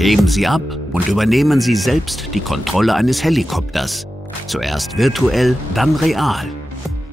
Heben Sie ab und übernehmen Sie selbst die Kontrolle eines Helikopters. Zuerst virtuell, dann real.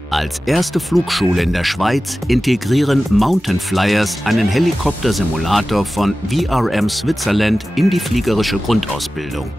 Als erste Flugschule in der Schweiz integrieren Mountain Flyers einen Helikoptersimulator von VRM Switzerland in die fliegerische Grundausbildung.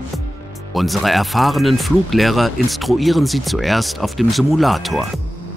Unsere erfahrenen Fluglehrer instruieren sie zuerst auf dem Simulator.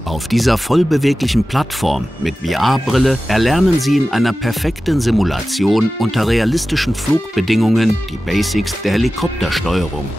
Auf dieser vollbeweglichen Plattform mit VR-Brille erlernen Sie in einer perfekten Simulation unter realistischen Flugbedingungen die Basics der Helikoptersteuerung.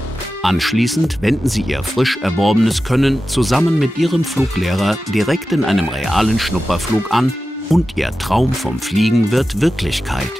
Anschließend wenden Sie Ihr frisch erworbenes Können zusammen mit Ihrem Fluglehrer direkt in einem realen Schnupperflug an und Ihr Traum vom Fliegen wird Wirklichkeit.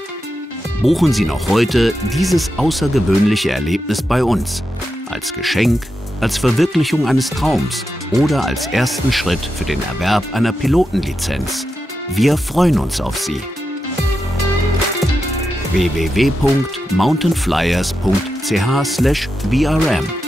Buchen Sie noch heute dieses außergewöhnliche Erlebnis bei uns. Als Geschenk als Verwirklichung eines Traums oder als ersten Schritt für den Erwerb einer Pilotenlizenz. Wir freuen uns auf Sie. www.mountainflyers.ch/vrm